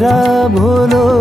তোমরা ভোলো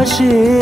আকাশে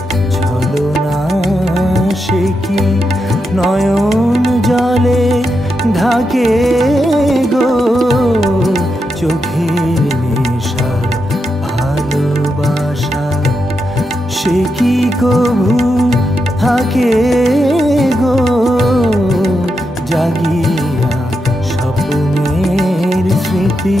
স্মৃতি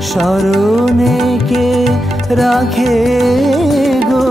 স্মরণে কে রাখে গো?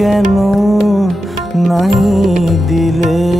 कैन नहीं दिले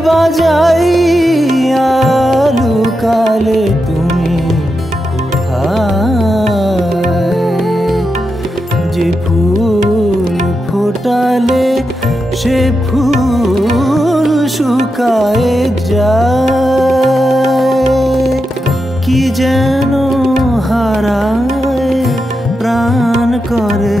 করে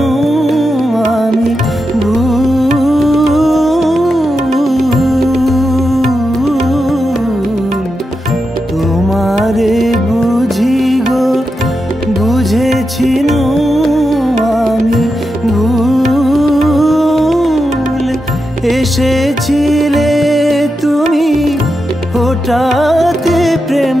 ফোটাতে প্রেম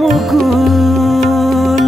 মুকুল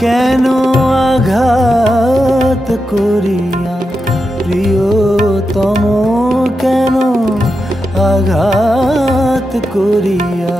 কেন আঘাত করিয়া? প্রিয়তম কেন আঘাত করিয়া?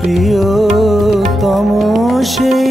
প্রিয়তম সেই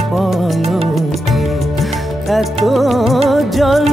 পলকে এত জল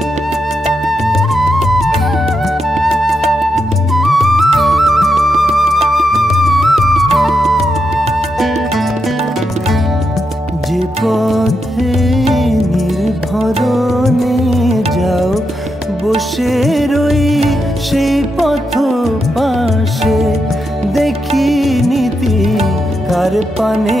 পানে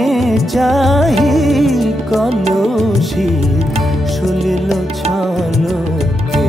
চাহি কলসি শুলিল ছলকে।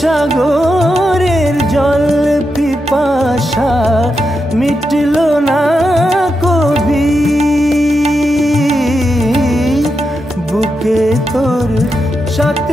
সাগর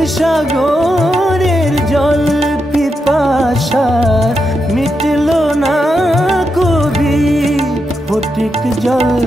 সাগরের জল পিপাসা মিটল না কবি। ফটিক জল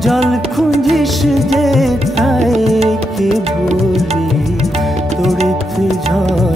জল খুঁজিস যে থায় কে ভুলি? তড়িৎ ঝড়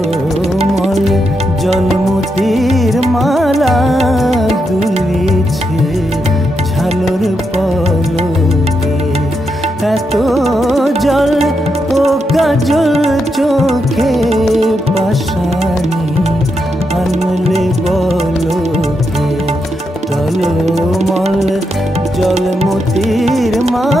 मा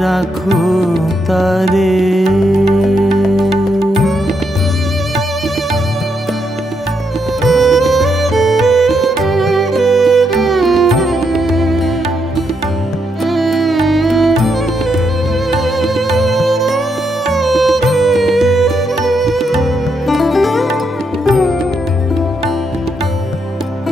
রাখো তারে।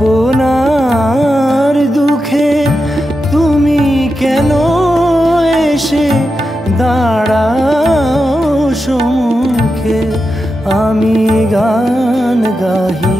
আপনার দুঃখে তুমি কেন এসে দাঁড়াও সুখে আমি গান গাহি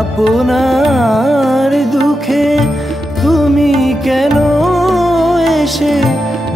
আপনার দুঃখে তুমি কেন এসে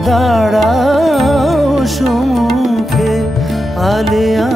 দাঁড়াও সুখে আলে আ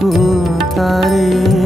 রাখো তারে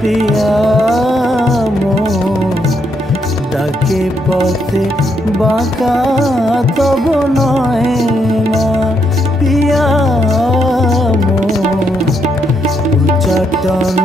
প্রিয়া তাকে পথে বাঁকা তব নয় না। পিয়া মো উচ্চাটন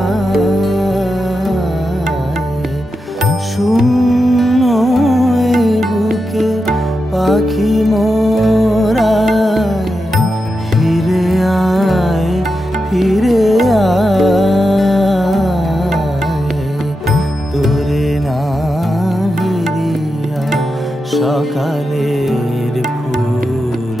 সকালের ফুল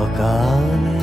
অকালে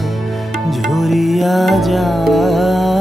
ঝুরিয়া যায়।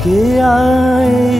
के आए।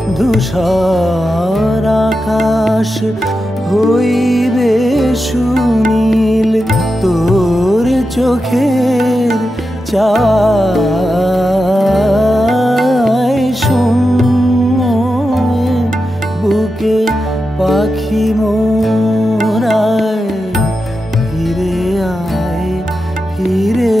धीरे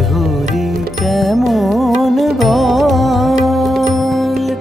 হরি কেমন বল?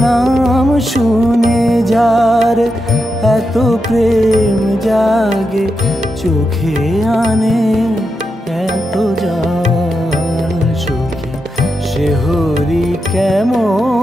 নাম শুনে যার এত প্রেম জাগে, চোখে আনে এত জল। সুখে সে হরি কেমন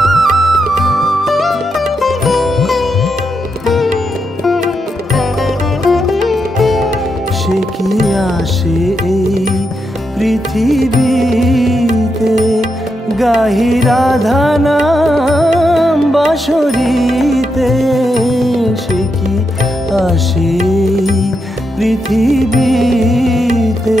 পৃথিবীতে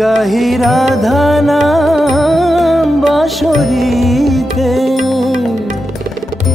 গাহি রাধা নাম বাসরিতে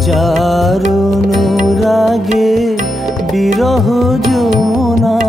চারুন রাগে বিরহ যমুনা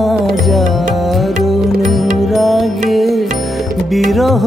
চারণ রাগে বিরহ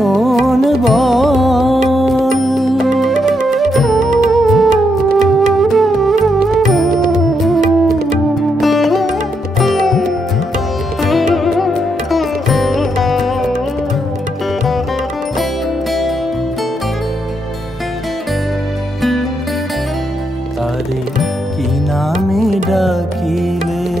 ডাকিলে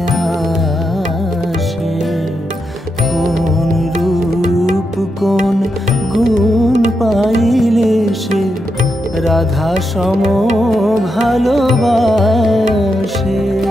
আসে। কোন রূপ, কোন গুণ পাইলে সে? রাধা সম ভালোবাসে।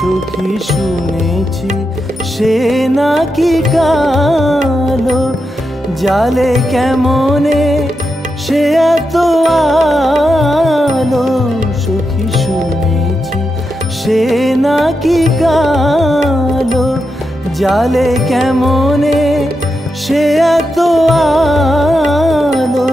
সুখী শুনেছি, সে নাকি কালো? জালে কেমনে সে এত আলো সুখী শুনেছি। সে নাকি কালো, জালে কেমনে? সে এত আলো,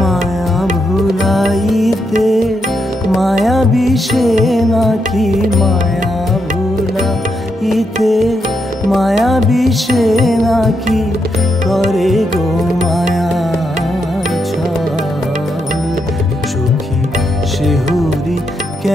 মায়া ভুলাইতে, মায়া বিষে নাকি? মায়া ভুলাইতে, মায়া বিষে নাকি? করে গো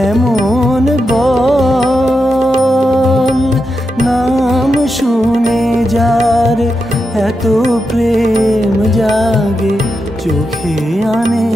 কেমন বল? নাম শুনে যার এত প্রেম জাগে, চোখে আনে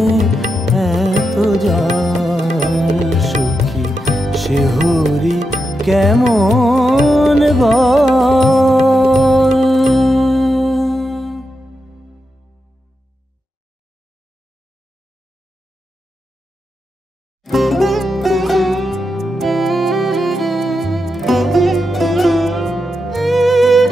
এত জল। সুখী সে হরি কেমন বল?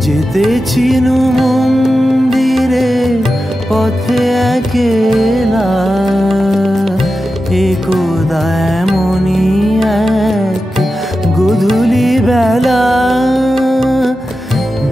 বেলা চিনু মন্দিরে পথে একেলা। একদা এমনই এক গধূলি বেলা।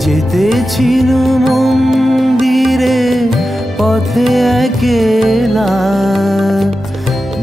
যেতেছিল মন্দিরে পথে একেলা।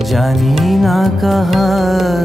জানি না কাহার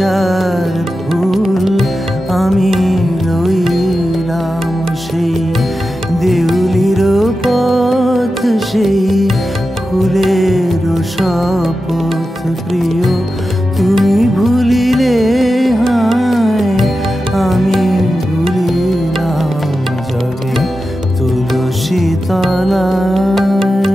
जान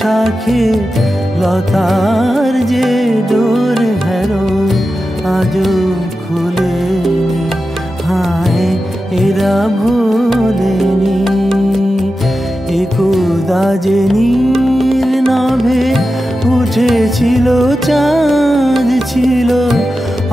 শাখে লতার যে ডোর হেরো আজও খোলেনি, হায় এরা ভোলেনি। একদা যে নীল নাভে উঠেছিল, চাঁদ ছিল,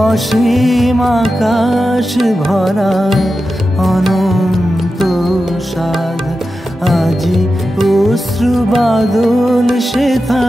অসীম আকাশ ভরা অনন্ত অশ্রু বাদল, সেথা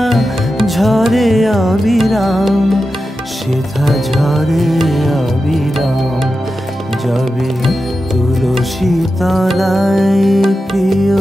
ঝরে অবিরাম, সেথা ঝরে অবিরাম। যাবে তুলসী তলায় প্রিয়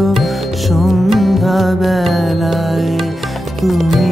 সন্ধ্যা বেলায় তুমি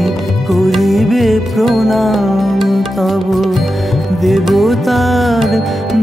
করিবে প্রণাম, তব দেবতার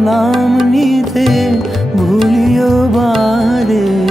নাম নিতে ভুলিও বারে।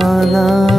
তুলসী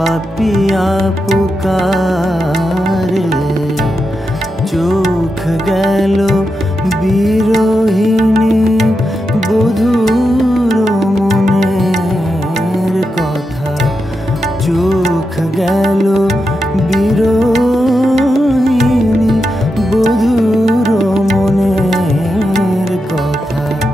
पापिया पुकारे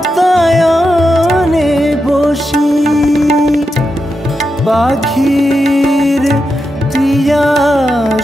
বাতায়নে বসি। পাখির তিয়াসর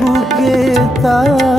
বুকে তার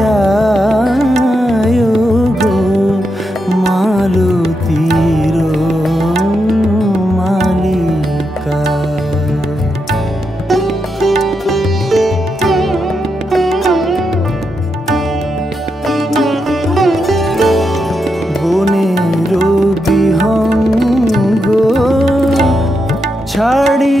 ছাড়ি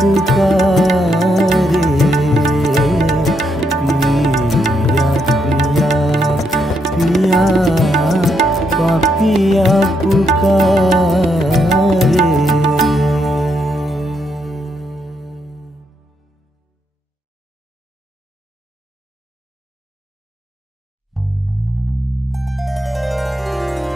duka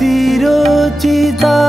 तिरोचिता